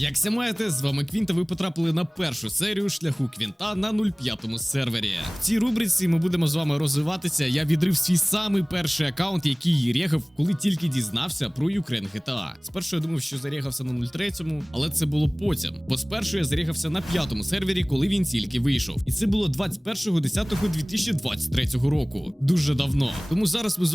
Як ся маєте, з вами Квінта. Ви потрапили на першу серію шляху Квінта на 05 сервері. В цій рубриці ми будемо з вами розвиватися. Я відрив свій самий перший аккаунт, який регав, коли тільки дізнався про Ukraine GTA. Спершу я думав, що зарегався на 03-му, але це було потім. Бо спершу я зарегався на п'ятому сервері, коли він тільки вийшов. І це було 21.10.2023 року. Дуже давно. Тому зараз ми з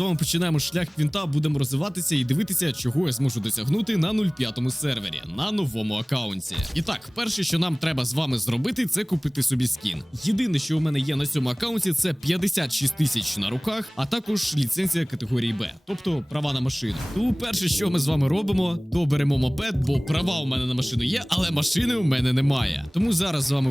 вами починаємо шлях Квінта, будемо розвиватися і дивитися, чого я зможу досягнути на 05 сервері на новому аккаунті. І так, перше, що нам треба з вами зробити, це купити собі скін. Єдине, що у мене є на цьому аккаунті, це 56 тисяч на руках, а також ліцензія категорії Б, тобто права на машину. Тому перше, що ми з вами робимо, то беремо мопед, бо права у мене на машину є, але машини у мене немає. Тому зараз з вами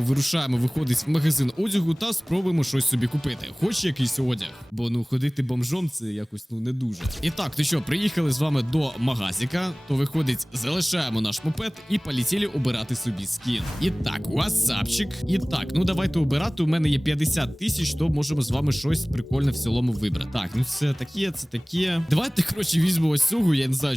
вирушаємо, виходить в магазин одягу та спробуємо щось собі купити. Хоч якийсь одяг. Бо ну ходити бомжом це якось ну не дуже. І так, ну що, приїхали з вами до магазика, то виходить, залишаємо наш мопед і полетіли обирати собі скін. І так, васапчик. І так, ну давайте обирати. У мене є 50 тисяч, то можемо з вами щось прикольне в цілому вибрати. Так, ну це таке, це таке. Давайте, коротше, візьмемо ось цього. Я не знаю,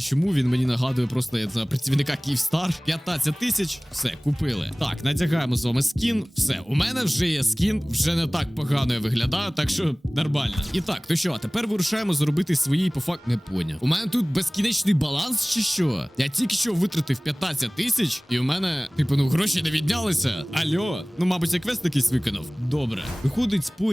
чому він мені нагадує просто я не знаю, працівника Київстар. 15 тисяч. Все, купили. Так, надягаємо з вами скін. Все, у мене вже є скін, вже не так погано я виглядаю, так що нормально. І так, то що, а тепер вирушаємо зробити свої по факту. Не поняв. У мене тут безкінечний баланс, чи що? Я тільки що витратив 15 тисяч, і у мене, типу, ну гроші не віднялися. Альо, ну мабуть, я квест якийсь виконав. Добре. Виходить по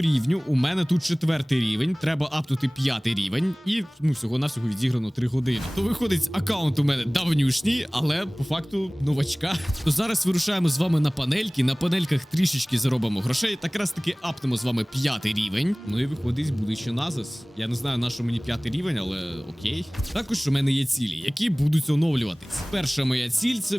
рівню. У мене тут четвертий рівень. Треба апнути п'ятий рівень. І ну всього навсього відіграно 3 години. То виходить, аккаунт у мене давнюшній, але по факту новачка. То зараз вирушаємо з вами на панельки. На панельках трішечки заробимо грошей. Так раз таки апнемо з вами п'ятий рівень. Ну і виходить, буде ще назис. Я не знаю, на що мені п'ятий рівень, але окей. Також у мене є цілі, які будуть оновлюватись. Перша моя ціль це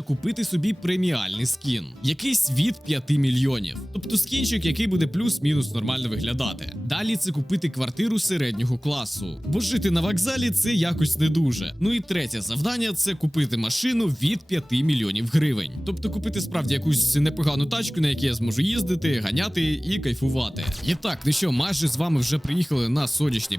купити собі преміальний скін, якийсь від 5 мільйонів. Тобто скінчик, який буде плюс-мінус нормально виглядати. Далі це купити квартиру середнього класу, бо жити на вокзалі це якось не дуже. Ну і третє завдання це купити машину від 5 мільйонів гривень. Тобто купити справді якусь непогану тачку, на якій я зможу їздити, ганяти і кайфувати. І так, ну що, майже з вами вже приїхали на сонячні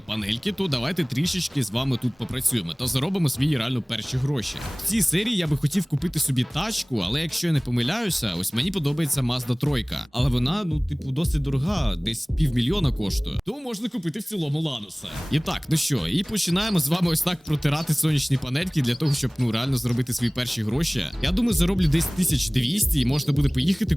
панельки, то давайте трішечки з вами тут попрацюємо та заробимо свої реально перші гроші. В цій серії я би хотів купити собі тачку, але якщо я не помиляюся, ось мені подобається Mazda 3. Але вона, ну, типу, досить дорога, десь півмільйона коштує. То можна купити в цілому Лануса. І так, ну що, і починаємо з вами ось так протирати сонячні панельки для того, щоб ну реально зробити свої перші гроші. Я думаю, зароблю десь 1200 і можна буде поїхати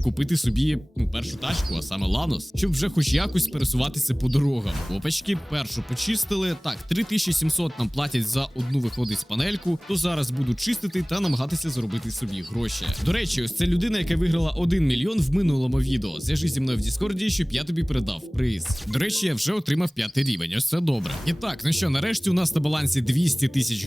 купити собі ну першу тачку, а саме Ланус, щоб вже хоч якось пересуватися по дорогам. Опачки, першу почистили. Так, 3700 нам платять за одну виходить з панельку, то зараз буду чистити та намагатися заробити собі гроші. До речі, ось це людина, яка виграла 1 мільйон в минулому відео. Зв'яжи зі мною в Діскорді, щоб я тобі передав приз. До речі, я вже отримав п'ятий рівень. Ось це добре. І так, ну що, нарешті у нас на балансі 200 тисяч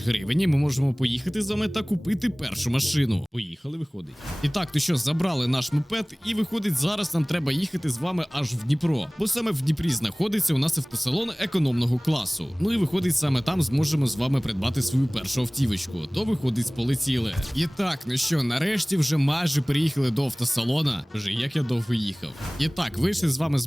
гривень. і Ми можемо поїхати з вами та купити першу машину. Поїхали, виходить. І так, ну що, забрали наш мопед, і виходить, зараз нам треба їхати з вами аж в Дніпро. Бо саме в Дніпрі знаходиться у нас автосалон економного класу. Ну і виходить, саме там зможемо з вами придбати свою першу автівочку. То виходить, полетіли. І так, ну що, нарешті вже майже приїхали до автосалона. Вже як я довго їхав. І так, вийшли з вами з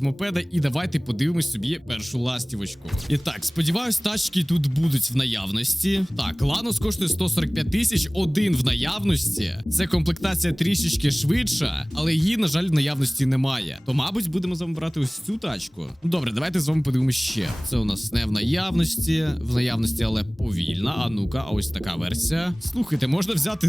мопеда, і давайте подивимось собі першу ластівочку. І так, сподіваюсь, тачки тут будуть в наявності. Так, Ланос коштує 145 тисяч, один в наявності. Це комплектація трішечки швидша, але її, на жаль, в наявності немає. То, мабуть, будемо з вами брати ось цю тачку. Ну добре, давайте з вами подивимось ще. Це у нас не в наявності, в наявності, але повільна. А ну-ка, ось така версія. Слухайте, можна взяти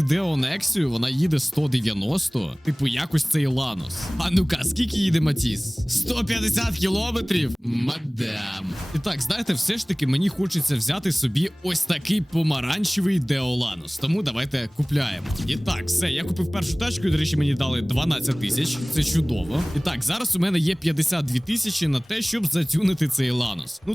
Deo Nexia, вона їде 190. Типу, якось цей Ланос. А ну-ка, скільки їде Матіс? 150 кілометрів? Мадам. І так, знаєте, все ж таки мені хочеться взяти собі ось такий помаранчевий Lanos. Тому давайте купляємо. І так, все, я купив першу тачку. і, До речі, мені дали 12 тисяч. Це чудово. І так, зараз у мене є 52 тисячі на те, щоб затюнити цей Ланос. Ну,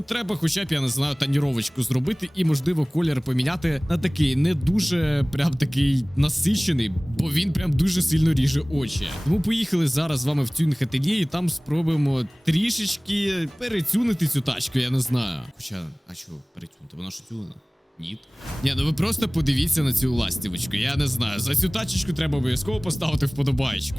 треба, хоча б я не знаю, таніровочку зробити і, можливо, колір поміняти на такий не дуже прям такий насичений, бо він прям дуже сильно ріже очі. Тому поїхали зараз з вами в тюнг ательє і там спробуємо трішечки перетюнити цю тачку, я не знаю. Хоча, а що перетюнити? Вона ж тюнена. Ні. Ні, ну ви просто подивіться на цю ластівочку. Я не знаю. За цю тачечку треба обов'язково поставити вподобайку.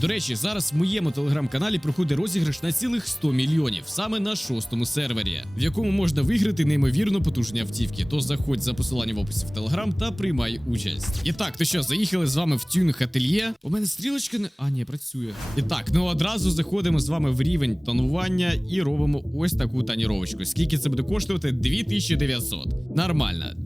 До речі, зараз в моєму телеграм-каналі проходить розіграш на цілих 100 мільйонів, саме на шостому сервері, в якому можна виграти неймовірно потужні автівки. То заходь за посиланням в описі в телеграм та приймай участь. І так, то що, заїхали з вами в тюнинг ательє. У мене стрілочка не. А, ні, працює. І так, ну одразу заходимо з вами в рівень тонування і робимо ось таку таніровочку. Скільки це буде коштувати? 2900. Нормально.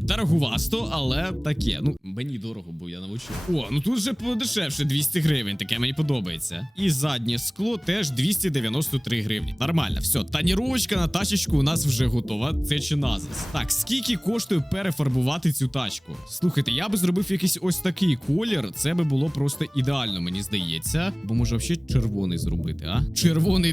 Дороговасто, але таке. Ну, мені дорого, бо я навчу. О, ну тут вже подешевше 200 гривень, таке мені подобається. І заднє скло теж 293 гривні. Нормально, все, таніровочка на тачечку у нас вже готова. Це чи назис. Так, скільки коштує перефарбувати цю тачку? Слухайте, я би зробив якийсь ось такий колір. Це би було просто ідеально, мені здається. Бо може взагалі червоний зробити, а? Червоний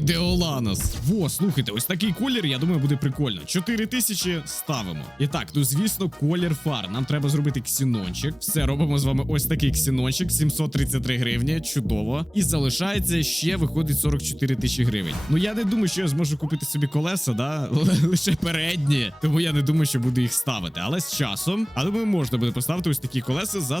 Деоланос. Во, слухайте, ось такий колір, я думаю, буде прикольно. 4 тисячі ставимо. І так, ну звісно, колір фар. Нам треба зробити ксінончик. Все, робимо з вами ось такий ксінончик, 733 гривні. Чудово. І залишається ще виходить 44 тисячі гривень. Ну я не думаю, що я зможу купити собі колеса, да? лише передні. Тому я не думаю, що буду їх ставити. Але з часом, а думаю, можна буде поставити ось такі колеса за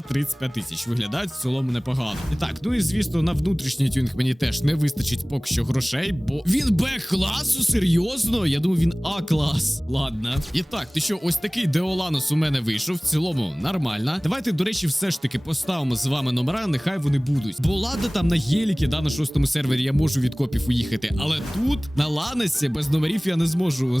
35 тисяч. Виглядають в цілому непогано. І так, ну і звісно, на внутрішній тюнінг мені теж не вистачить поки що грошей, бо він Б класу, серйозно? Я думаю, він А клас. Ладно. І так, ти що, ось такий Деоланос у мене вийшов. В цілому нормально. Давайте, до речі, все ж таки поставимо з вами номера, нехай вони будуть. Бо ладно, там на Єліки, да, на шостому сервері я можу від копів уїхати. Але тут на Ланесі без номерів я не зможу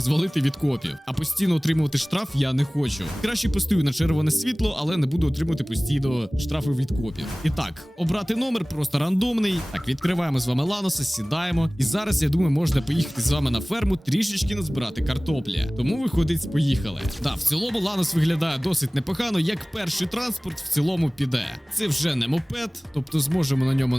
звалити від копів. А постійно отримувати штраф я не хочу. Краще постою на червоне світло, але не буду отримувати постійно штрафи від копів. І так, обрати номер просто рандомний. Так, відкриваємо з вами Ланоса, сідаємо. І зараз я думаю, можна поїхати з вами на ферму трішечки назбирати картоплі. Тому виходить, поїхали. Так, в цілому Ланос виглядає досить непогано. Як перший транспорт в цілому піде. Це вже не мопед, тобто зможемо на ньому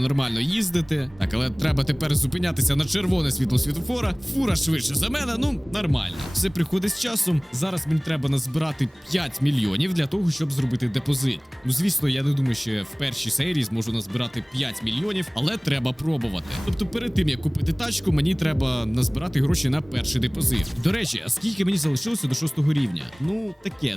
нормально їздити. Так, але треба тепер зупинятися на червоне світло світлофора. Фура швидше за мене. Ну нормально. Все приходить з часом. Зараз мені треба назбирати 5 мільйонів для того, щоб зробити депозит. Ну звісно, я не думаю, що в першій серії зможу назбирати 5 мільйонів, але треба пробувати. Тобто, перед тим як купити тачку, мені треба назбирати гроші на перший депозит. До речі, а скільки мені залишилося до шостого рівня? Ну таке,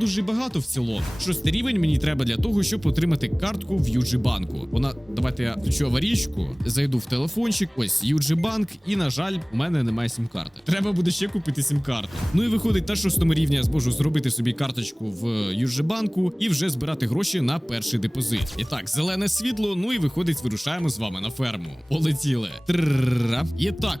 дуже багато в цілому. Шостий рівень мені треба для того, щоб отримати картку в Юджі банку. Вона давайте я включу аварійку, зайду в телефончик. Ось Юджі банк, і на жаль, у мене немає сім-карти. Треба буде ще купити сім-карту. Ну і виходить, на шостому рівні я зможу зробити собі карточку в Юджі банку і вже збирати гроші на перший депозит. І так, зелене світло. Ну і виходить, вирушаємо з вами на ферму. Полетіли. Трррррра. І так,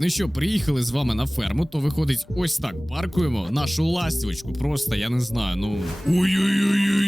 ну що, приїхали з вами на ферму, то виходить, ось так паркуємо нашу ластівочку. Просто я не знаю, ну. Ой-ой-ой-ой,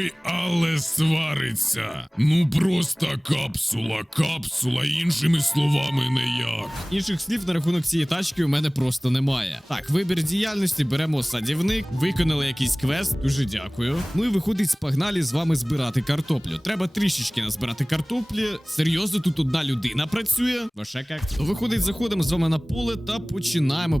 але свариться. Ну просто капсула, капсула, іншими словами ніяк. Інших слів на рахунок цієї тачки у мене просто немає. Так, вибір діяльності беремо садівник, виконали якийсь квест. Дуже дякую. Ну і виходить, погнали з вами збирати картоплю. Треба трішечки назбирати картоплі. Серйозно, тут одна людина працює. Ваше як? То виходить, заходимо з вами на поле та починаємо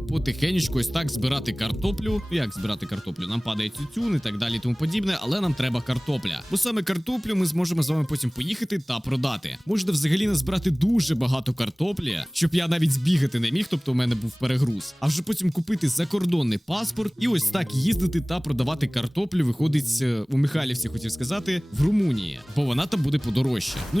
потихенечку ось так збирати картоплю. Як збирати картоплю? Нам падає тютюн і так далі, тому подібне, але нам треба картопля. Бо саме картоплю ми зможемо з вами потім поїхати та продати. Можна взагалі назбирати дуже багато картоплі, щоб я навіть збігати не міг, тобто у мене був перегруз. А вже потім купити закордонний паспорт і ось так їздити та продавати картоплю. Виходить е, у Михайлівці, хотів сказати, в Румунії, бо вона там буде подорожча. Ну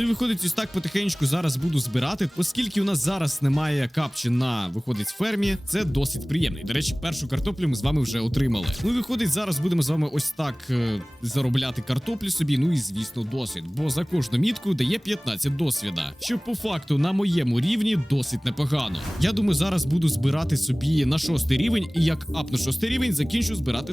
і виходить, ось так потихеньку зараз буду збирати, оскільки у нас зараз немає капчі на виходить фермі. Це досить приємно. До речі, першу картоплю ми з вами вже отримали. Ну і виходить, зараз будемо з вами ось так е, заробляти картоплю собі. Ну і звісно, досвід. Бо за кожну мітку дає 15 досвіда. Що по факту на моєму рівні досить непогано. Я думаю, зараз буду збирати собі на шостий рівень, і як апну шостий рівень, закінчу збирати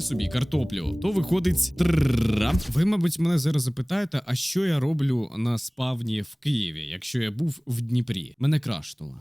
собі картоплю. То виходить. тррррра. Ви, мабуть, мене зараз запитаєте, а що я роблю на спавні в Києві, якщо я був в Дніпрі? Мене крашнуло.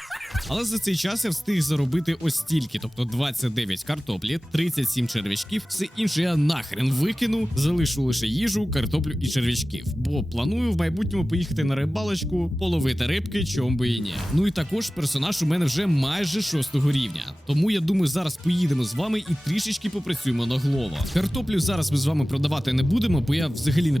Але за цей час я встиг заробити ось стільки, тобто 29 картоплі, 37 черв'ячків. Все інше я нахрен викину, залишу лише їжу, картоплю і черв'ячків. Бо планую в майбутньому поїхати на рибалочку, половити рибки, чом би і ні. Ну і також персонаж у мене вже майже шостого рівня. Тому я думаю, зараз поїдемо з вами і трішечки попрацюємо на глово. Картоплю зараз ми з вами продавати не будемо, бо я взагалі не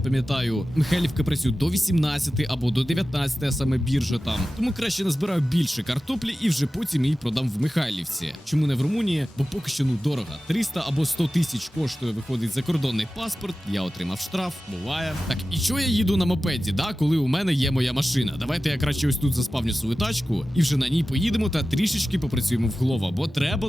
пам'ятаю, Михайлівка працює до 18 або до 19, а саме біржа там. Тому краще назбираю більше картоплі І вже потім її продам в Михайлівці. Чому не в Румунії? Бо поки що ну дорого. 300 або 100 тисяч коштує виходить закордонний паспорт. Я отримав штраф, буває. Так, і що я їду на мопеді, да, коли у мене є моя машина? Давайте я краще ось тут заспавню свою тачку і вже на ній поїдемо та трішечки попрацюємо в голова, бо треба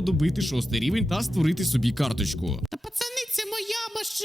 добити шостий рівень та створити собі карточку. Та пацани, це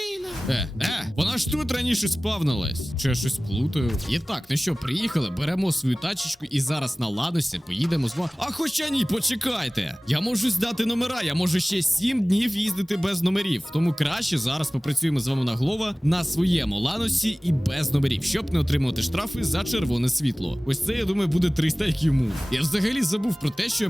машина. Е, е, вона ж тут раніше спавнилась. Чи я щось плутаю? І так, ну що, приїхали, беремо свою тачечку і зараз на ладосі поїдемо з вами. А хоча ні, почекайте. Я можу здати номера, я можу ще 7 днів їздити без номерів. Тому краще зараз попрацюємо з вами на голова на своєму ланосі і без номерів, щоб не отримувати штрафи за червоне світло. Ось це, я думаю, буде 300 IQ move. Я взагалі забув про те, що я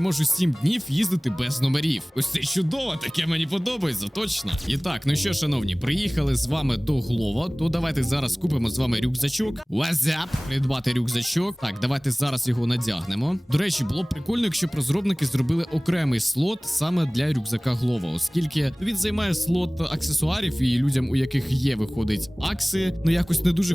можу 7 днів їздити без номерів. Ось це чудово, таке мені подобається, точно. І так, ну що, шановні, приїхали з вами до Глова, то давайте зараз купимо з вами рюкзачок. What's? Придбати рюкзачок. Так, давайте зараз його надягнемо. До речі, було б прикольно, якщо б розробники зробили окремий слот саме для рюкзака Глова, оскільки він займає слот аксесуарів, і людям, у яких є, виходить акси, ну якось не дуже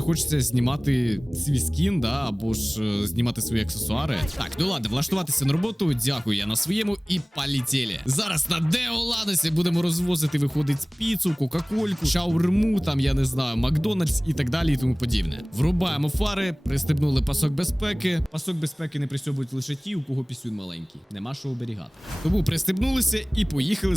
хочеться знімати свій скін, да, або ж е, знімати свої аксесуари. Так, ну ладно, влаштуватися на роботу. Дякую я на своєму і полетіли. Зараз на Деоланесі будемо розвозити, виходить, піцу, кока-кольку, шаурму, там я не знаю, Макдональдс і так далі, і тому подібне. Врубаємо фари, пристебнули пасок безпеки. Пасок безпеки не пристьобують лише ті, у кого пісюн маленький. Нема що оберігати. Тому пристебнулися і поїхали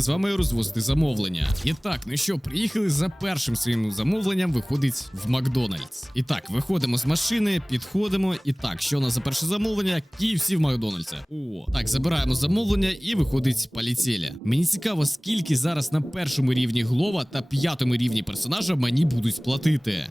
з вами розвозити замовлення. І так, ну що, приїхали за першим своїм замовленням, виходить в Макдональдс. І так, виходимо з машини, підходимо. І так, що у нас за перше замовлення? KFC в Макдональдсі. О, так, забираємо замовлення і виходить полетіли. Мені цікаво, скільки зараз на першому рівні глова та п'ятому рівні персонажа мені будуть платити.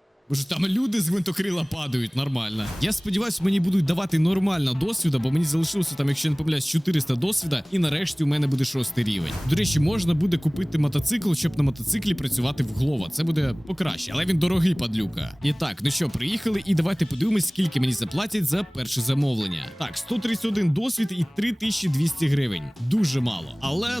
Боже, там люди з гвинтокрила падають нормально. Я сподіваюся, мені будуть давати нормально досвіда, бо мені залишилося там, якщо я не помиляюсь, 400 досвіда, і нарешті у мене буде шостий рівень. До речі, можна буде купити мотоцикл, щоб на мотоциклі працювати в Глова. Це буде покраще, але він дорогий падлюка. І так, ну що, приїхали, і давайте подивимось, скільки мені заплатять за перше замовлення. Так, 131 досвід і 3200 гривень. Дуже мало. Але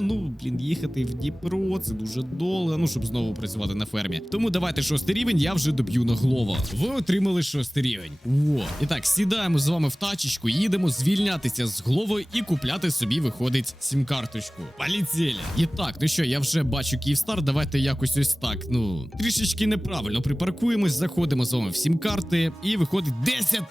ну, блін, їхати в Дніпро це дуже довго, ну щоб знову працювати на фермі. Тому давайте шостий рівень, я вже доб'ю на Глова. Ви отримали шостий рівень. Во. І так, сідаємо з вами в тачечку, їдемо звільнятися з Гловою і купляти собі, виходить, сім-карточку. Полетіли. І так, ну що, я вже бачу Київстар, давайте якось ось так. Ну, трішечки неправильно припаркуємось, заходимо з вами в сім-карти, і виходить 10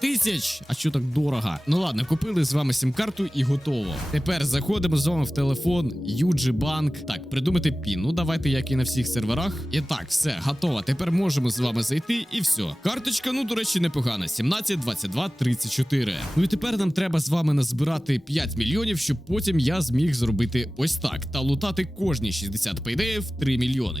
тисяч. А що так дорого? Ну ладно, купили з вами сім-карту і готово. Тепер заходимо з вами в телефон, Юджі Банк. Так, придумати пін. Ну давайте, як і на всіх серверах. І так, все, готово. Тепер можемо з вами зайти і все. Карточка, ну, до речі, непогана. 17, 22, 34. Ну і тепер нам треба з вами назбирати 5 мільйонів, щоб потім я зміг зробити ось так та лутати кожні 60 пейдеїв 3 мільйони.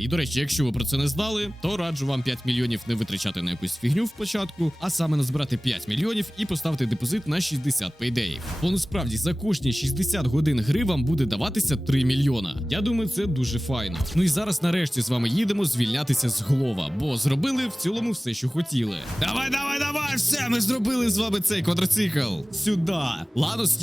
І до речі, якщо ви про це не знали, то раджу вам 5 мільйонів не витрачати на якусь фігню в початку, а саме назбирати 5 мільйонів і поставити депозит на 60 пейдеїв. Бо насправді за кожні 60 годин гри вам буде даватися 3 мільйона. Я думаю, це дуже файно. Ну і зараз нарешті з вами їдемо звільнятися з голова, бо зробили в цілому все, що хотіли. Давай, давай, давай! Все, ми зробили з вами цей квадроцикл. Сюди. Ланос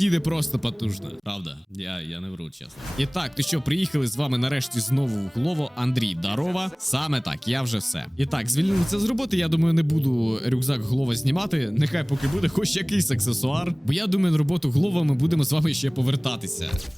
їде просто потужно. Правда, я, я не вру, чесно. І так, ти що, приїхали з вами нарешті знову в голову Андрій Дарова. Саме так, я вже все. І так, звільнилися з роботи. Я думаю, не буду рюкзак Глова знімати. Нехай поки буде хоч якийсь аксесуар. Бо я думаю, на роботу Глова ми будемо з вами ще повертатися.